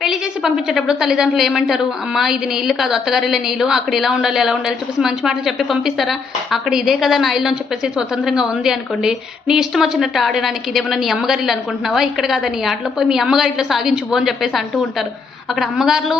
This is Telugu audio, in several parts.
పెళ్ళి చేసి పంపించేటప్పుడు తల్లిదండ్రులు ఏమంటారు? అమ్మా ఇది నీళ్ళు కాదు అత్తగారిలో నీళ్ళు. అక్కడ ఇలా ఉండాలి ఎలా ఉండాలి చెప్పేసి మంచి మాటలు చెప్పి పంపిస్తారా? అక్కడ ఇదే కదా నా ఇల్లు అని చెప్పేసి స్వతంత్రంగా ఉంది అనుకోండి. నీ ఇష్టం వచ్చినట్టు ఆడడానికి ఇదేమన్నా నీ అమ్మగారి ఇల్లు అనుకుంటున్నావా? ఇక్కడ కాదా నీ ఆటలో పోయి మీ అమ్మగారి ఇట్లా సాగించుబో అని చెప్పేసి అంటూ ఉంటారు. అక్కడ అమ్మగారులు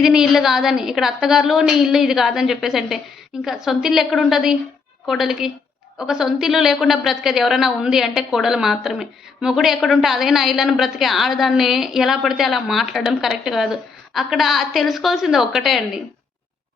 ఇది నీ ఇల్లు కాదని ఇక్కడ అత్తగారులు నీ ఇల్లు ఇది కాదని చెప్పేసి అంటే ఇంకా సొంత ఇల్లు ఎక్కడ ఉంటుంది కోడలికి? ఒక సొంతిల్లు లేకుండా బ్రతికేది ఎవరైనా ఉంది అంటే కోడలు మాత్రమే. మొగుడు ఎక్కడుంటే అదే నా ఇల్లని బ్రతికే ఆడదాన్ని ఎలా పడితే అలా మాట్లాడడం కరెక్ట్ కాదు. అక్కడ తెలుసుకోవాల్సింది ఒక్కటే అండి.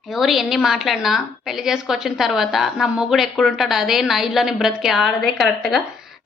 ఎవరు ఎన్ని మాట్లాడినా పెళ్ళి చేసుకొచ్చిన తర్వాత నా మొగుడు ఎక్కడుంటాడు అదే నా ఇల్లని బ్రతికే ఆడదే కరెక్ట్గా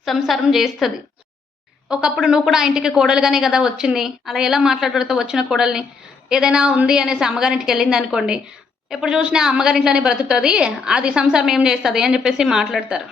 సంసారం చేస్తుంది. ఒకప్పుడు నువ్వు కూడా ఆ ఇంటికి కోడలుగానే కదా వచ్చింది. అలా ఎలా మాట్లాడుతూ వచ్చిన కోడల్ని? ఏదైనా ఉంది అనేసి అమ్మగారింటికి వెళ్ళింది అనుకోండి ఎప్పుడు చూసినా అమ్మగారి ఇంట్లోనే బ్రతుకుతుంది. అది సంసారం ఏం చేస్తుంది అని చెప్పేసి మాట్లాడతారు.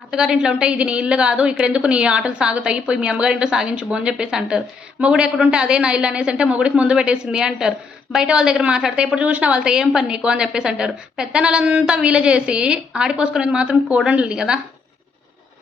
అత్తగారింట్లో ఉంటే ఇది నీ ఇల్లు కాదు ఇక్కడ ఎందుకు నీ ఆటలు సాగుతాయి? పోయి మీ అమ్మగారింట్లో సాగించు అని చెప్పేసి అంటారు. మొగుడు ఎక్కడుంటే అదే నా ఇల్లు అనేసి అంటే మొగుడికి ముందు పెట్టేసింది అంటారు. బయట వాళ్ళ దగ్గర మాట్లాడితే ఎప్పుడు చూసినా వాళ్ళతో ఏం పని నీకు అని చెప్పేసి అంటారు. పెత్తనాలంతా వీలు చేసి ఆడిపోసుకునేది మాత్రం కోడండి కదా.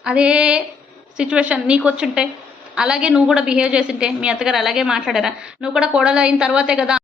అదే సిచ్యువేషన్ నీకు వచ్చుంటే. అలాగే నువ్వు కూడా బిహేవ్ చేసింటే మీ అత్తగారు అలాగే మాట్లాడారా? నువ్వు కూడా కోడలు అయిన తర్వాతే కదా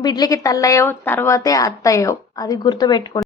బిడ్లకి తల్లయ్యవు తర్వాతే అత్తయ్యవు. అది గుర్తుపెట్టుకో